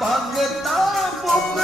ਭਗਤਾ ਮੁਖ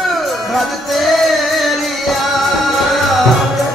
ਰਜ ਤੇਰੀ ਆ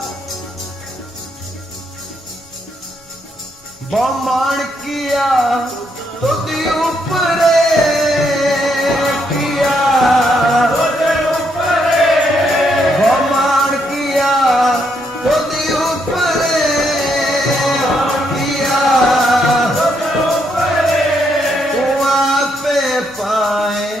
ਪਾਏ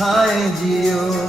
ਹਾਏ ਜਿਉ।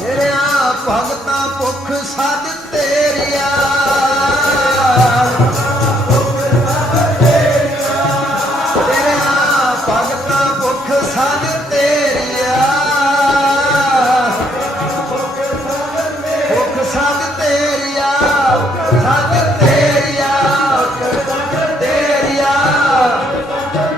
ਤੇਰੇ ਭਗਤਾਂ ਭੁੱਖ ਸਾਧ ਤੇਰੀਆ।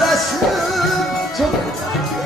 ちょっと待って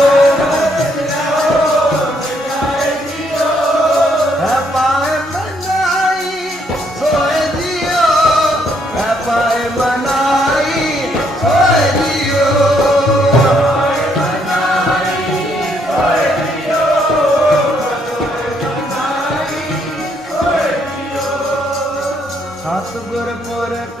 ਸਤਿਗੁਰ ਪੁਰਖ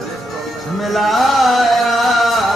ਮਿਲਾਇਆ।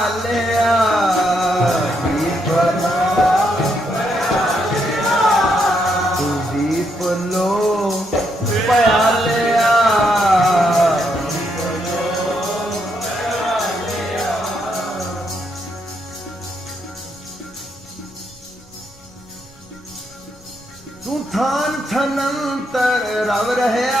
ਤੂੰ ਥਾਨ ਥਨੰਤਰ ਰਵ ਰਹਿਆ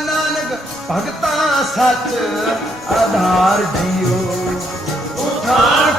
ਨਾਨਕ ਭਗਤਾ ਸੱਚ ਆਧਾਰ ਜੀਓ ਤੂੰ ਥਾਨ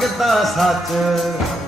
ਮੰਗਦਾ ਸੱਚ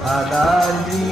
ਆਦਾਲੀ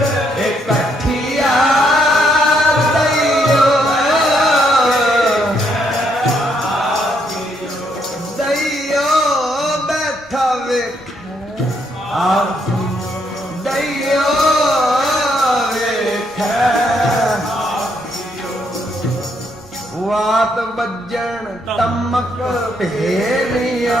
ਵੱਜਣ ਟਮਕ ਭੇਰੀਆਂ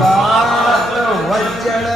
ਵਾਤ ਵੱਜਣ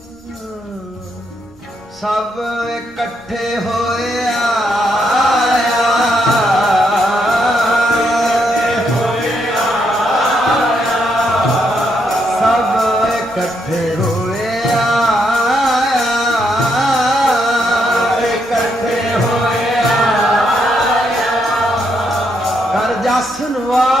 Wow.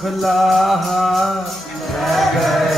ਗੁਰਮੁਖ ਲਾਹਾ ਲੈ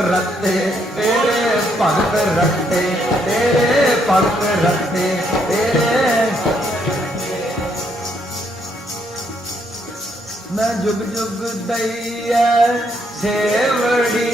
ਰੱਤੇ, ਤੇਰੇ ਭਗਤ ਰੱਤੇ, ਤੇਰੇ ਭਗਤ ਰੱਤੇ, ਤੇਰੇ। ਮੈਂ ਜੁਗ ਜੁਗ ਦਈਐ ਸੇਵੜੀ।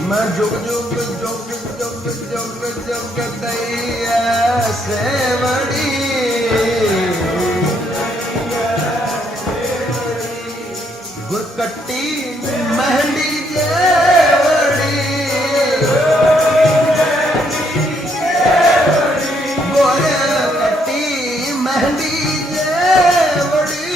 ਮੈਂ ਜੁਗ ਜੁਗ ਜੁਗ ਜੁਗ ਜੁਗ ਜੁਗ ਦਈਐ ਸੇਵੜੀ।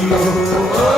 Oh.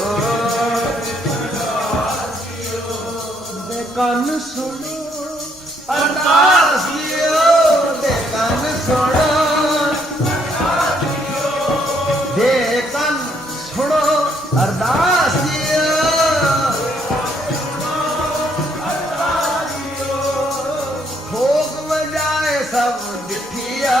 ਸਭ ਡਿਠੀਆ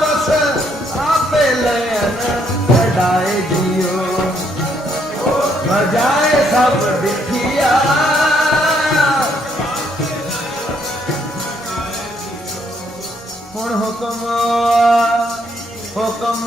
ਬਸ ਆਪੇ ਲੈਣ ਕਢਾਏ ਜੀਓ। ਵਜਾਏ ਸਭ ਡਿਠੀਆ ਹੁਣ ਹੁਕਮ ਹੁਕਮ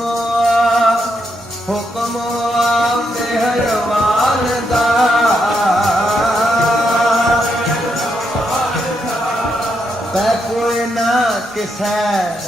ਹੁਕਮ ਮਿਹਰਬਾਨ ਕਿਸੈ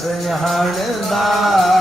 ਰਹਿਣ ਦਾ।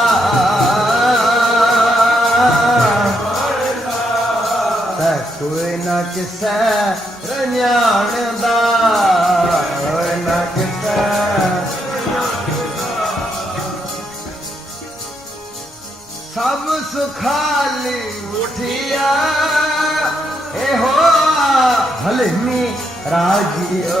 ਹਲਮੀ ਰਾਜਿਓ।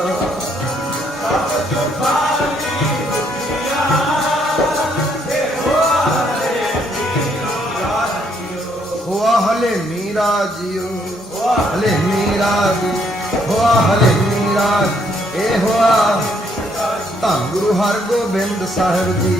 ਹੋਆ ਹਲੇ ਮੀਰਾ ਜੀਓ ਹਲੇ ਮੀਰਾ ਜੀ ਹੋਆ ਹਲੇ ਮੀਰਾ ਇਹ ਹੋਆ ਧੰਨ ਗੁਰੂ ਹਰਗੋਬਿੰਦ ਸਾਹਿਬ ਜੀ।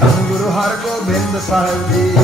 ਧੰਨ ਗੁਰੂ ਹਰਗੋਬਿੰਦ ਸਾਹਿਬ ਜੀ।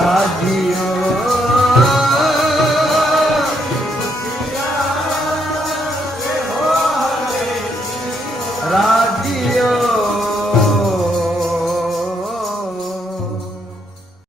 i Adios.